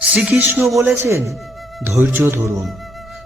শ্রীকৃষ্ণ বলেছেন, ধৈর্য ধরুন।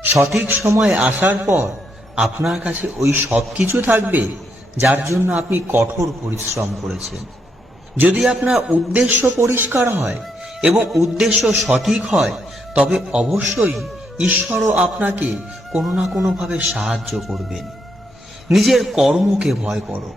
সঠিক সময় আসার পর আপনার কাছে ওই সব কিছু থাকবে যার জন্য আপনি কঠোর পরিশ্রম করেছেন। যদি আপনার উদ্দেশ্য পরিষ্কার হয় এবং উদ্দেশ্য সঠিক হয়, তবে অবশ্যই ঈশ্বরও আপনাকে কোনো না কোনোভাবে সাহায্য করবেন। নিজের কর্মকে ভয় করো।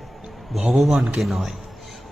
ভগবানকে নয়।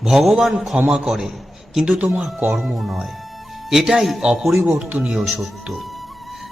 ভগবান ক্ষমা করে, কিন্তু তোমার কর্ম নয়। এটাই অপরিবর্তনীয় সত্য।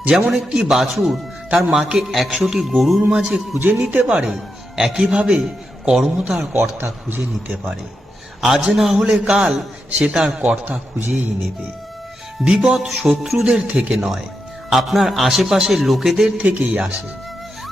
যেমন একটি বাছুর তার মাকে একশোটি গরুর মাঝে খুঁজে নিতে পারে, একইভাবে কর্ম তার কর্তা খুঁজে নিতে পারে। আজ না হলে কাল সে তার কর্তা খুঁজেই নেবে। বিপদ শত্রুদের থেকে নয়, আপনার আশেপাশের লোকেদের থেকেই আসে।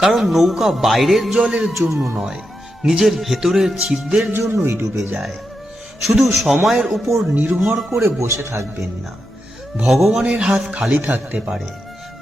কারণ নৌকা বাইরের জলের জন্য নয়, নিজের ভেতরের ছিদ্রের জন্যই ডুবে যায়। শুধু সময়ের উপর নির্ভর করে বসে থাকবেন না। ভগবানের হাত খালি থাকতে পারে,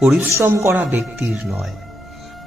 পরিশ্রম করা ব্যক্তির নয়।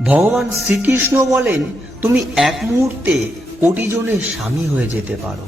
ভগবান শ্রীকৃষ্ণ বলেন, তুমি এক মুহূর্তে কোটি জনের স্বামী হয়ে যেতে পারো,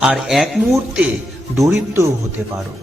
আর এক মুহূর্তে দরিদ্র হতে পারো।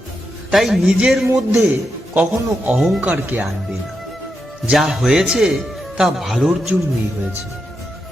তাই নিজের মধ্যে কখনো অহংকারকে আনবে না। যা হয়েছে, তা ভালোর জন্যই হয়েছে।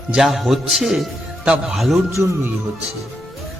যা হচ্ছে, তা ভালোর জন্যই হচ্ছে।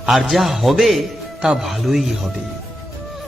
আর যা হবে, তা ভালোই হবে।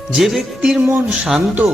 যে ব্যক্তির মন শান্ত,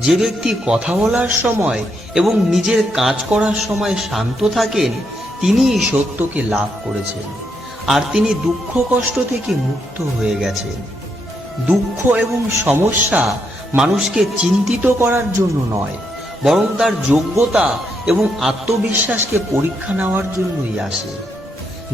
যে ব্যক্তি কথা বলার সময় এবং নিজের কাজ করার সময় শান্ত থাকেন, তিনিই সত্যকে লাভ করেছেন। আর তিনি দুঃখ কষ্ট থেকে মুক্ত হয়ে গেছেন। দুঃখ এবং সমস্যা মানুষকে চিন্তিত করার জন্য নয়, বরং তার যোগ্যতা এবং আত্মবিশ্বাসকে পরীক্ষা নেওয়ার জন্যই আসে।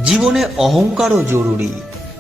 জীবনে অহংকারও জরুরি।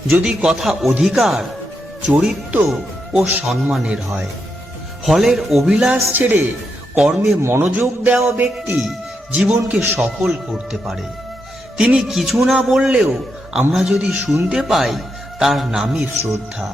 যদি কথা অধিকার, চরিত্র ও সম্মানের হয়। ফলের অভিলাষ ছেড়ে কর্মে মনোযোগ দেওয়া ব্যক্তি জীবনকে সফল করতে পারে। তিনি কিছু না বললেও আমরা যদি শুনতে পাই, তার নামই শ্রদ্ধা।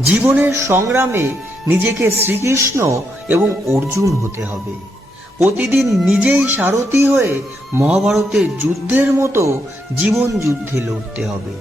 জীবনের সংগ্রামে নিজেকে শ্রীকৃষ্ণ এবং অর্জুন হতে হবে। প্রতিদিন নিজেই সারথি হয়ে মহাভারতের যুদ্ধের মতো জীবন যুদ্ধে লড়তে হবে।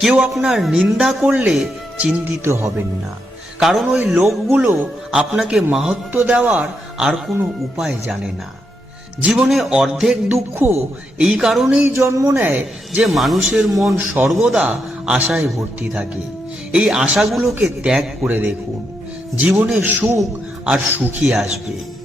কেউ আপনার নিন্দা করলে চিন্তিত হবেন না। কারণ ওই লোকগুলো আপনাকে মাহাত্ম দেওয়ার আর কোনো উপায় জানে না। জীবনে অর্ধেক দুঃখ এই কারণেই জন্ম নেয় যে মানুষের মন সর্বদা আশায় ভর্তি থাকে। এই আশাগুলোকে ত্যাগ করে দেখুন। জীবনে সুখ আর সুখী আসবে।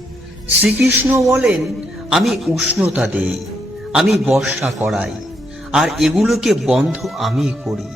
শ্রীকৃষ্ণ বলেন, আমি উষ্ণতা দেই, আমি বর্ষা করাই, আর এগুলোকে বন্ধ আমি করি।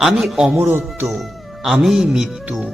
আমি অমরত্ব আমি মৃত্যু।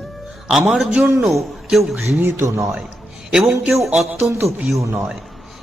আমার জন্য কেউ ঘৃণিত নয় এবং কেউ অত্যন্ত প্রিয় নয়।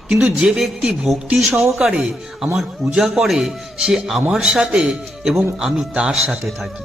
কিন্তু যে ব্যক্তি ভক্তি সহকারে আমার পূজা করে, সে আমার সাথে এবং আমি তার সাথে থাকি।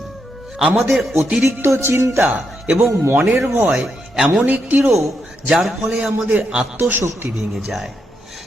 আমাদের অতিরিক্ত চিন্তা এবং মনের ভয় এমন একটি রোগ যার ফলে আমাদের আত্মশক্তি ভেঙে যায়।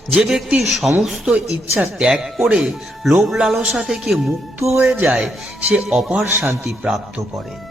যে ব্যক্তি সমস্ত ইচ্ছা ত্যাগ করে লোভ লালসা থেকে মুক্ত হয়ে যায়, সে অপার শান্তি প্রাপ্ত করে।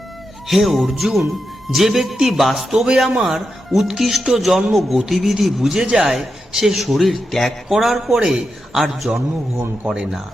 হে অর্জুন, যে ব্যক্তি বাস্তবে আমার উৎকৃষ্ট জন্ম গতিবিধি বুঝে যায়, সে শরীর ত্যাগ করার পরে আর জন্মগ্রহণ করে না,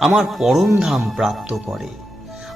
আমার পরম ধাম প্রাপ্ত করে।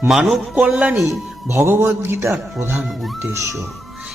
মানব কল্যাণই ভগবদ্গীতার প্রধান উদ্দেশ্য।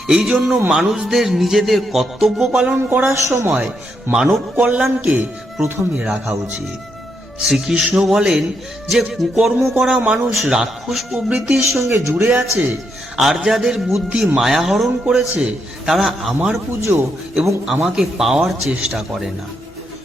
এই জন্য মানুষদের নিজেদের কর্তব্য পালন করার সময় মানব কল্যাণকে প্রথমে রাখা উচিত। শ্রীকৃষ্ণ বলেন যে কুকর্ম করা মানুষ রাক্ষস প্রবৃত্তির সঙ্গে জুড়ে আছে, আর যাদের বুদ্ধি মায়াহরণ করেছে, তারা আমার পুজো এবং আমাকে পাওয়ার চেষ্টা করে না।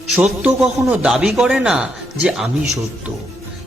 সত্য কখনো দাবি করে না যে আমি সত্য,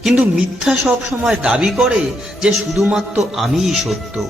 কিন্তু মিথ্যা সব সময় দাবি করে যে শুধুমাত্র আমিই সত্য।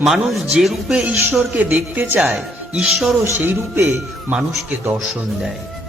মানুষ যে রূপে ঈশ্বরকে দেখতে চায়, ঈশ্বরও সেই রূপে মানুষকে দর্শন দেয়।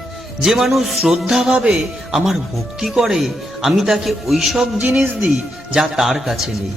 যে মানুষ শ্রদ্ধাভাবে আমার ভক্তি করে, আমি তাকে ওইসব জিনিস দিই যা তার কাছে নেই।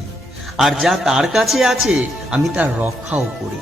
আর যা তার কাছে আছে, আমি তার রক্ষাও করি।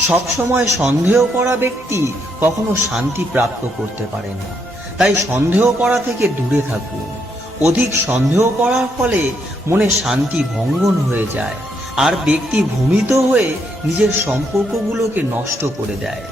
সবসময় সন্দেহ করা ব্যক্তি কখনো শান্তি প্রাপ্ত করতে পারে না। তাই সন্দেহ করা থেকে দূরে থাকুন। অধিক সন্দেহ করার ফলে মনে শান্তি ভঙ্গন হয়ে যায়। আর ব্যক্তি ভূমিত হয়ে নিজের সম্পর্কগুলোকে নষ্ট করে দেয়।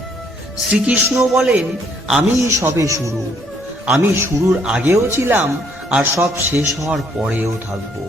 শ্রীকৃষ্ণ বলেন আমিই সবে শুরু। আমি শুরুর আগেও ছিলাম আর সব শেষ হওয়ার পরেও থাকব।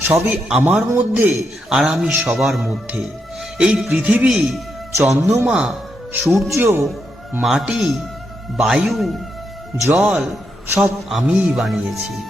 সবই আমার মধ্যে আর আমি সবার মধ্যে। এই পৃথিবী চন্দ্রমা, সূর্য, মাটি, বায়ু, জল, সব আমিই বানিয়েছি।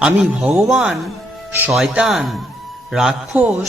আমি ভগবান, শয়তান, রাক্ষস,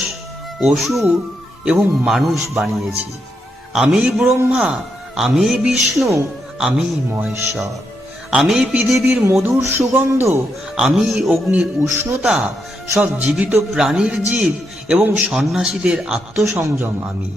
অসুর এবং মানুষ বানিয়েছি। আমি ব্রহ্মা আমি বিষ্ণু, আমি মহেশ্বর। আমি পৃথিবীর মধুর সুগন্ধ, আমি অগ্নির উষ্ণতা, সব জীবিত প্রাণীর জীব এবং সন্ন্যাসীদের আত্মসংযম আমি।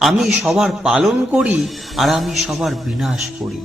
আমি সবার পালন করি আর আমি সবার বিনাশ করি।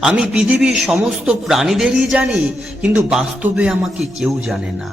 আমি পৃথিবীর সমস্ত প্রাণীদেরই জানি, কিন্তু বাস্তবে আমাকে কেউ জানে না।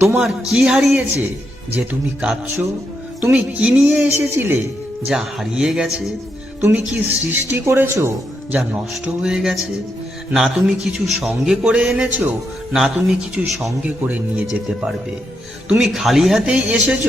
তোমার কি হারিয়েছে যে তুমি কাঁদছ? তুমি কি নিয়ে এসেছিলে যা হারিয়ে গেছে? তুমি কি সৃষ্টি করেছ যা নষ্ট হয়ে গেছে? না তুমি কিছু সঙ্গে করে এনেছো, না তুমি কিছু সঙ্গে করে নিয়ে যেতে পারবে। তুমি খালি হাতেই এসেছ,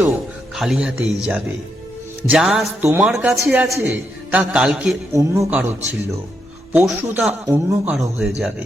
খালি হাতেই যাবে। যা তোমার কাছে আছে, তা কালকে অন্য কারও ছিল। পরশু তা অন্য কারও হয়ে যাবে।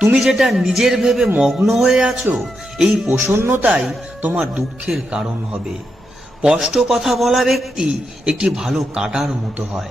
তুমি যেটা নিজের ভেবে মগ্ন হয়ে আছো, এই প্রসন্নতাই তোমার দুঃখের কারণ হবে। স্পষ্ট কথা বলা ব্যক্তি একটি ভালো কাটার মতো হয়।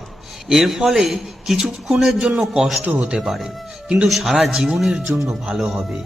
এর ফলে কিছুক্ষণের জন্য কষ্ট হতে পারে, কিন্তু সারা জীবনের জন্য ভালো হবে।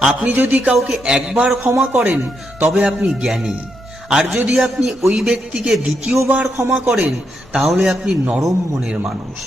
আপনি যদি কাউকে একবার ক্ষমা করেন, তবে আপনি জ্ঞানী। আর যদি আপনি ওই ব্যক্তিকে দ্বিতীয়বার ক্ষমা করেন, তাহলে আপনি নরম মনের মানুষ।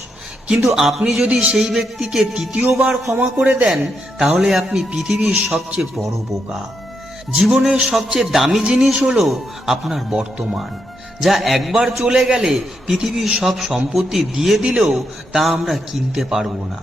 কিন্তু আপনি যদি সেই ব্যক্তিকে তৃতীয়বার ক্ষমা করে দেন, তাহলে আপনি পৃথিবীর সবচেয়ে বড় বোকা। জীবনের সবচেয়ে দামি জিনিস হলো আপনার বর্তমান, যা একবার চলে গেলে পৃথিবীর সব সম্পত্তি দিয়ে দিলেও তা আমরা কিনতে পারব না।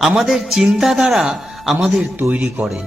আমাদের চিন্তাধারা আমাদের তৈরি করে,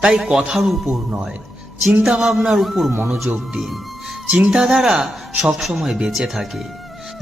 তাই কথার উপর নয় চিন্তা ভাবনার উপর মনোযোগ দিন। চিন্তাধারা সবসময় বেঁচে থাকে।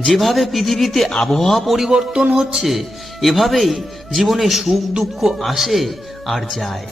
যেভাবে পৃথিবীতে আবহাওয়া পরিবর্তন হচ্ছে, এভাবেই জীবনে সুখ দুঃখ আসে আর যায়।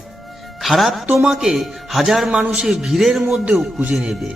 খারাপ তোমাকে হাজার মানুষের ভিড়ের মধ্যেও খুঁজে নেবে।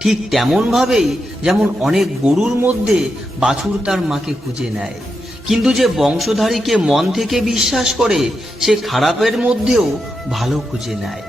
ঠিক তেমনভাবেই যেমন অনেক গরুর মধ্যে বাছুর তার মাকে খুঁজে নেয়। কিন্তু যে বংশধারীকে মন থেকে বিশ্বাস করে, সে খারাপের মধ্যেও ভালো খুঁজে নেয়।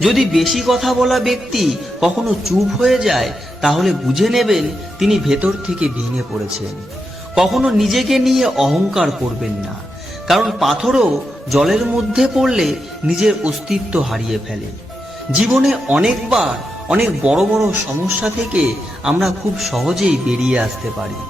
যদি বেশি কথা বলা ব্যক্তি কখনো চুপ হয়ে যায়, তাহলে বুঝে নেবেন তিনি ভেতর থেকে ভেঙে পড়েছেন। কখনো নিজেকে নিয়ে অহংকার করবেন না। কারণ পাথরও জলের মধ্যে পড়লে নিজের অস্তিত্ব হারিয়ে ফেলে। জীবনে অনেকবার অনেক বড় বড় সমস্যা থেকে আমরা খুব সহজেই বেরিয়ে আসতে পারি।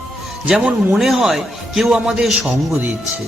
যেমন মনে হয় কেউ আমাদের সঙ্গ দিচ্ছে,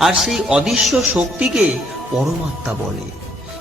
আর সেই অদৃশ্য শক্তিকে পরমাত্মা বলে।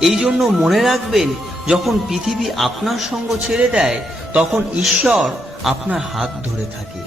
এই জন্য মনে রাখবেন, যখন পৃথিবী আপনার সঙ্গ ছেড়ে দেয়, তখন ঈশ্বর আপনার হাত ধরে থাকে।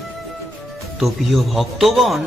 তো প্রিয় ভক্তগণ,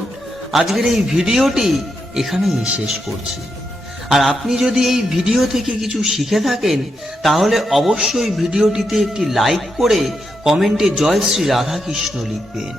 আজকের এই ভিডিওটি এখানেই শেষ করছি। আর আপনি যদি এই ভিডিও থেকে কিছু শিখে থাকেন, তাহলে অবশ্যই ভিডিওটিতে একটি লাইক করে কমেন্টে জয় শ্রী রাধাকৃষ্ণ লিখবেন।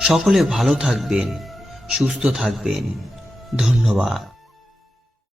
সকলে ভালো থাকবেন, সুস্থ থাকবেন। ধন্যবাদ।